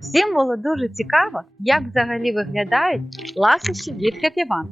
Всім було дуже цікаво, як взагалі виглядають ласощі від One.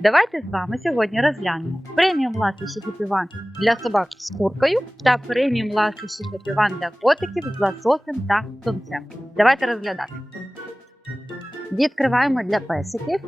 Давайте з вами сьогодні розглянемо преміум ласощі One для собак з куркою та преміум ласощі One для котиків з лососем та тунцем. Давайте розглядати. Відкриваємо для песиків.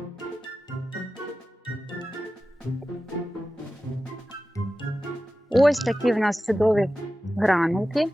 Ось такі в нас чудові гранулки.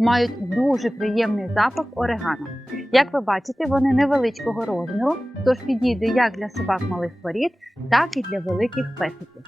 Мають дуже приємний запах орегано. Як ви бачите, вони невеличкого розміру, тож підійде як для собак малих порід, так і для великих песиків.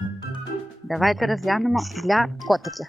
Давайте розглянемо для котиків.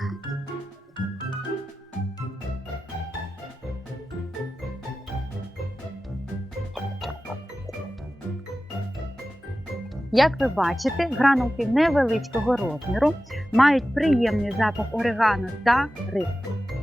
Як ви бачите, гранулки невеличкого розміру мають приємний запах орегано та рибки.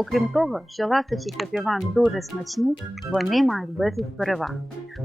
Окрім того, що ласощі капіван дуже смачні, вони мають безліч переваг.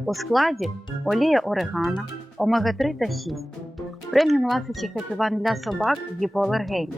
У складі олія орегано, омега-3 та 6. Преміум ласощі капіван для собак гіпоалергейні.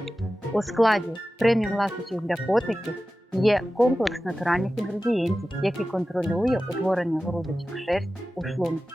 У складі преміум ласощів для котиків є комплекс натуральних інгредієнтів, який контролює утворення грудочок шерсті у шлунку.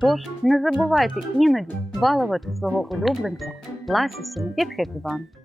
Тож не забувайте іноді балувати свого улюбленця ласощами від Happy One.